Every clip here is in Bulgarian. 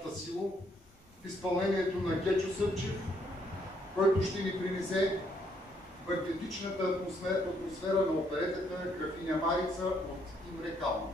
Златата сила в изпълнението на Гечо Сърчев, който ще ни принесе патетичната атмосфера, атмосфера на оперетата Графиня Марица от Имре Калман.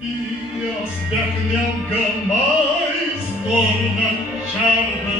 Io specchio gemais torna charme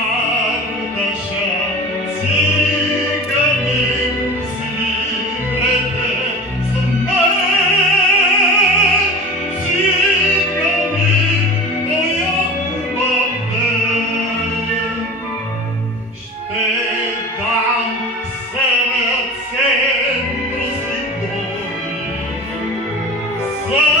Whoa!